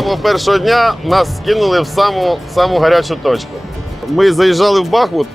самого першого дня нас скинули в саму, саму гарячу точку. Ми заїжджали в Бахмут,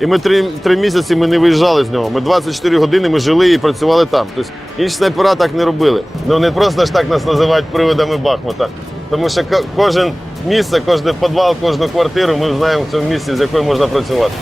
і ми три, три місяці ми не виїжджали з нього. Ми 24 години ми жили і працювали там. Тобто інші снайпера так не робили. Ну не просто ж так нас називають приводами Бахмута. Тому що кожен місце, кожен підвал, кожну квартиру ми знаємо в цьому місці, з якою можна працювати.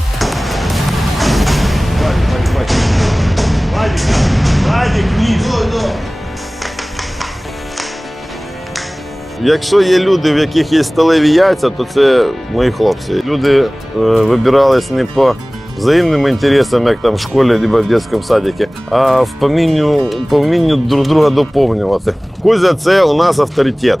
Якщо є люди, в яких є сталеві яйця, то це мої хлопці. Люди е, вибирались не по взаємним інтересам, як там в школі або в дитячому садику, а в помінню, по вмінню друг друга доповнювати. Кузя це у нас авторитет.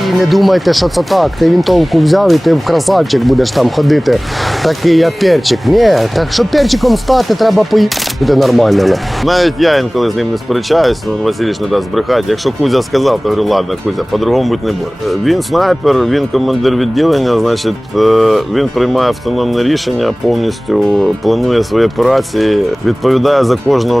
І не думайте, що це так. Ти вінтовку взяв і ти в красавчик будеш там ходити. Такий я перчик. Ні, так щоб перчиком стати, треба поїхати нормально. ну. Навіть я інколи з ним не сперечаюсь, ну Васильович не дасть збрехати. Якщо Кузя сказав, то говорю, ладно, Кузя, по-другому бути не буде. Е, Він снайпер, він командир відділення, значить, е, він приймає автономне рішення, повністю планує свої операції, відповідає за кожного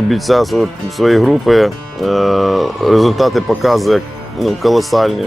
бійця своєї- своєї групи. е, Результати показує ну, колосальні.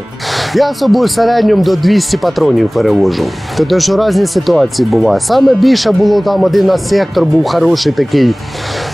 Я з собою в середньому до 200 патронів перевожу. Тобто, що різні ситуації бувають. Саме більше було там один у сектор був хороший такий,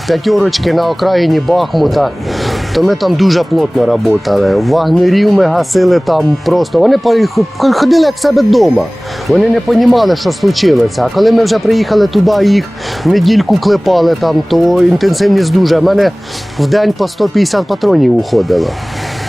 п'ятерочки на окраїні Бахмута. То ми там дуже плотно працювали. Вагнерів ми гасили там просто. Вони ходили як в себе вдома. Вони не розуміли, що случилося. А коли ми вже приїхали туди, їх недільку клепали там, то інтенсивність дуже. У мене в день по 150 патронів уходило.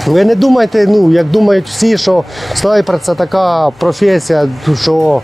Ви не думайте, ну як думають всі, що снайпер це така професія, що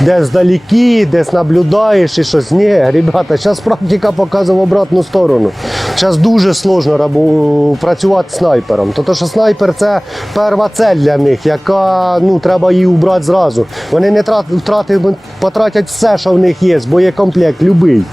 десь здалекі, десь наблюдаєш і щось. Ні, ребята, зараз практика показує в обратну сторону. Зараз дуже сложно працювати снайпером. Тому що снайпер це перша цель для них, яка ну, треба її убрати зразу. Вони не трат, втрати, потратять все, що в них є, боєкомплект любий.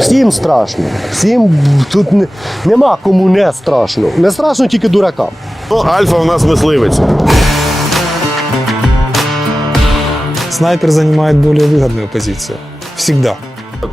Всім страшно. Всім тут не- нема кому не страшно. Не страшно тільки дуракам. Ну, Альфа у нас мисливець. Снайпер занимает более выгодную позицию. Всегда.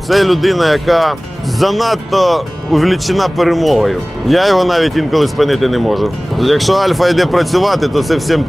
Це людина, яка занадто увлічена перемогою. Я його навіть інколи спинити не можу. Якщо Альфа йде працювати, то це всім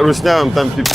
руснявим там піп.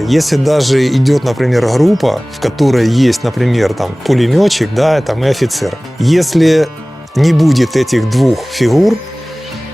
Если даже идет, например, группа, в которой есть, например, там пулеметчик, да, там и офицер. Если не будет этих двух фигур,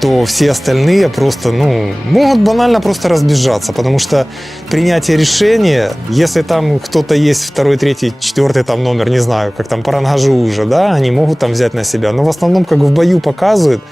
то все остальные просто, ну, могут банально просто разбежаться, потому что принятие решения, если там кто-то есть второй, третий, четвертый там номер, не знаю, как там по рангажу уже, да, они могут там взять на себя, но в основном как в бою показывают,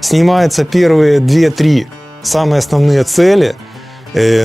снимаются первые две-три самые основные цели,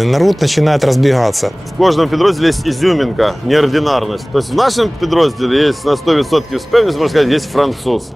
народ начинает разбегаться. В кожному підрозділі є ізюмінка, неординарність. Тобто в нашому підрозділі є на 100% впевненість, можна сказати, є француз.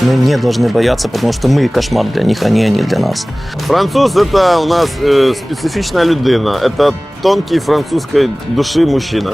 Мы не должны бояться, потому что мы кошмар для них, а не они для нас. Француз це у нас е, специфічна людина. Це тонкий французької душі мужчина.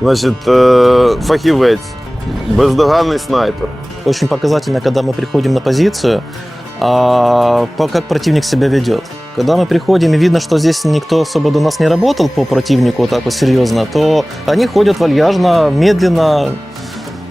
Значить, е, фахівець, бездоганний снайпер. Очень показательно, когда мы приходим на позицию, а, по- как противник себя ведет. Когда мы приходим и видно, что здесь никто особо до нас не работал по противнику вот так вот серьезно, то они ходят вальяжно, медленно,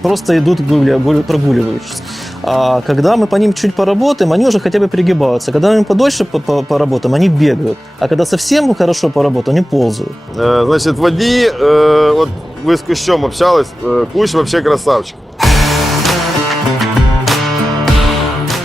просто идут гуля- гуля- прогуливающись. А когда мы по ним чуть поработаем, они уже хотя бы пригибаются. Когда мы подольше по- по- поработаем, они бегают. А когда совсем хорошо поработают, они ползают. Е, Значить, водії, е, от ви з Кущом общались, е, Кущ взагалі красавчик.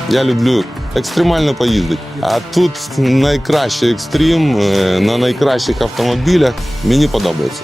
Я люблю екстремально поїздити. А тут найкращий екстрім е, на найкращих автомобілях. Мені подобається.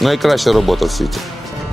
Найкраща робота в світі.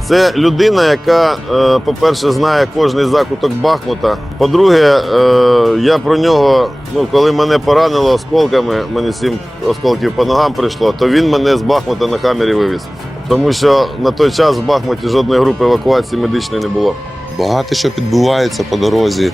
Це людина, яка, е, по-перше, знає кожний закуток Бахмута. По-друге, е, я про нього, ну, коли мене поранило осколками, мені сім осколків по ногам прийшло, то він мене з Бахмута на камері вивіз. Тому що на той час в Бахмуті жодної групи евакуації медичної не було. Багато що підбувається по дорозі.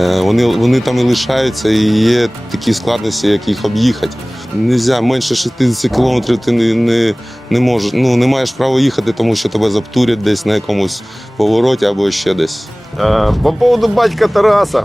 Е, Вони, вони там і лишаються, і є такі складності, як їх об'їхати. Нельзя менше 60 кілометрів ти не, не, не можеш. Ну не маєш права їхати, тому що тебе заптурять десь на якомусь повороті або ще десь. Е, По поводу батька Тараса.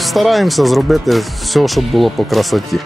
стараємося зробити все, щоб було по красоті.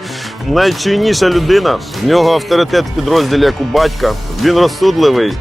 Найчуйніша людина, в нього авторитет в підрозділі як у батька. Він розсудливий,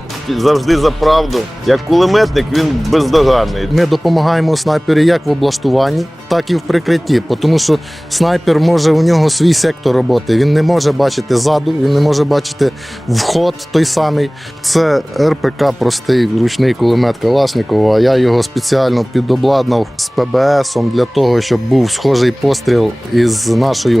завжди за правду. Як кулеметник він бездоганний. Ми допомагаємо снайпері як в облаштуванні, так і в прикритті, тому що снайпер може у нього свій сектор роботи. Він не може бачити ззаду, він не може бачити вход той самий. Це РПК, простий ручний кулемет Калашникова. Я його спеціально підобладнав з ПБСом для того, щоб був схожий постріл із нашою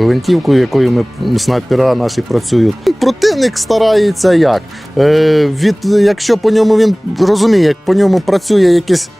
гвинтівкою, якою ми снайпера наші працюють. Противник старається як? Е, від, якщо по ньому він розуміє, як по ньому працює якийсь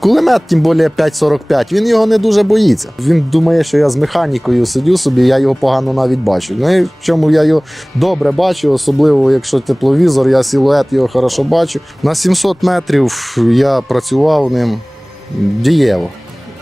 Кулемет, тим більше 5,45, він його не дуже боїться. Він думає, що я з механікою сидю собі, я його погано навіть бачу. Ну і в чому я його добре бачу, особливо якщо тепловізор, я силует його хорошо бачу. На 700 метрів я працював ним дієво.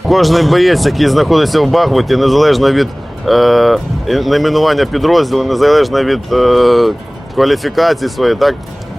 Кожний боєць, який знаходиться в Бахмуті, незалежно від е, найменування підрозділу, незалежно від е, кваліфікації своєї, так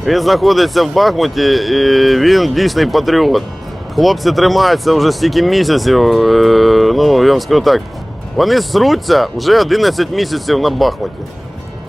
він знаходиться в Бахмуті і він дійсний патріот. Хлопці тримаються вже стільки місяців. Е, ну я вам скажу так, вони сруться вже 11 місяців на Бахмуті.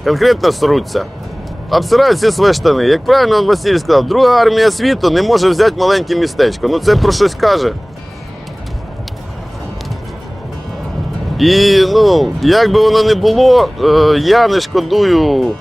Конкретно сруться. Обсирають всі свої штани. Як правильно Василь сказав, друга армія світу не може взяти маленьке містечко. Ну це про щось каже. І ну, як би воно не було, е, я не шкодую.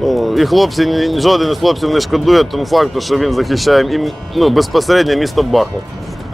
Ну, і хлопці, жоден із хлопців не шкодує тому факту, що він захищає і, ну, безпосередньо місто Бахмут.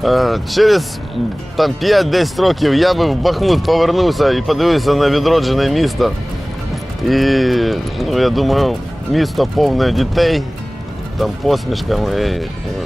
Е, Через там, 5-10 років я би в Бахмут повернувся і подивився на відроджене місто. І ну, я думаю, місто повне дітей, там посмішками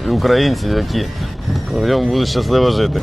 і, українців, які в ньому будуть щасливо жити.